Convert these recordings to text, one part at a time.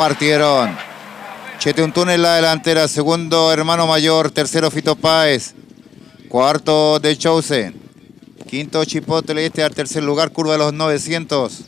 Partieron. Chetuntún en la delantera, segundo hermano mayor, tercero Fito Páez, cuarto de Chosen, quinto Chipotle, este al tercer lugar, curva de los 900.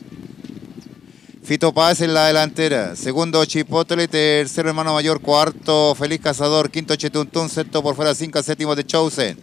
Fito Páez en la delantera, segundo Chipotle, tercero hermano mayor, cuarto Feliz Cazador, quinto Chetuntún, sexto por fuera cinco, séptimo de Chosen,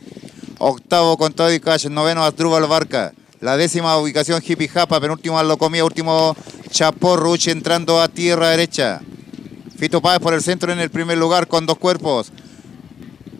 octavo con todo y cash, noveno Asdrúbal Barca, la décima ubicación Hippie Japa, penúltimo Locomía, último Chaporruch entrando a tierra derecha. Fito Páez por el centro en el primer lugar con dos cuerpos.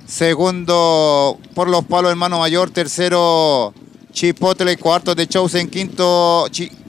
Segundo por los palos hermano mayor. Tercero Chipotle. Cuarto de Chosen. Quinto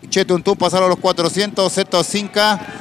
Chetuntún pasaron los 400. Sexto Cinca.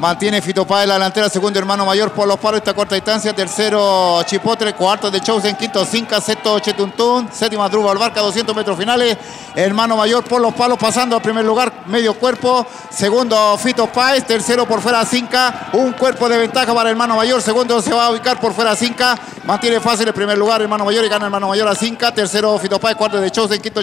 Mantiene Fito Páez la delantera, segundo hermano mayor por los palos esta corta distancia, tercero Chipotre, cuarto de Chosen, quinto Cinca, sexto Chetuntún, séptima Drubal Barca, 200 metros finales, hermano mayor por los palos pasando al primer lugar, medio cuerpo, segundo Fito Páez, tercero por fuera Cinca, un cuerpo de ventaja para hermano mayor, segundo se va a ubicar por fuera Cinca, mantiene fácil el primer lugar hermano mayor y gana hermano mayor a Cinca, tercero Fito Páez, cuarto de Chosen, quinto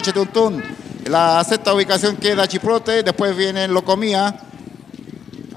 Chetuntún, la sexta ubicación queda Chiprote, después viene Locomía,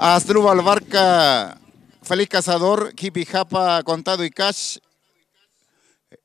Asdrúbal Barca, Feliz Cazador, Kipi Japa, Contado y Cash.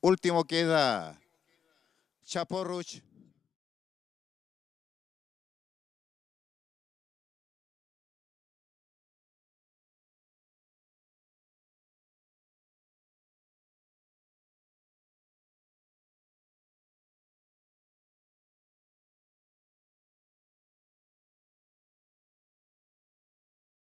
Último queda Chaporruch.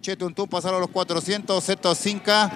Chetuntún pasaron los 400, sexto Cinca.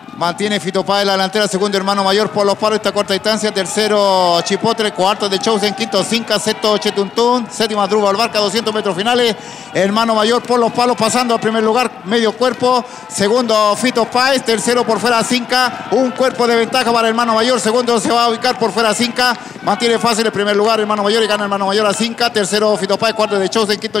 Mantiene Fito Páez la delantera, segundo hermano mayor por los palos esta corta distancia, tercero Chipotre, cuarto de Chosen, quinto Cinca, sexto Chetuntún, séptima Drubal Barca, 200 metros finales, hermano mayor por los palos pasando al primer lugar, medio cuerpo, segundo Fito Páez, tercero por fuera Cinca, un cuerpo de ventaja para hermano mayor, segundo se va a ubicar por fuera Cinca, mantiene fácil el primer lugar hermano mayor y gana hermano mayor a Cinca, tercero Fito Páez, cuarto de Chosen, quinto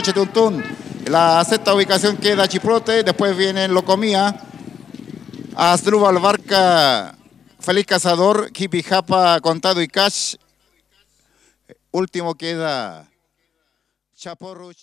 Chetuntún. La sexta ubicación queda Chiprote, después viene Locomía, Asdrúbal Barca, Feliz Cazador, Japa, Contado y Cash. Último queda Chaporruch.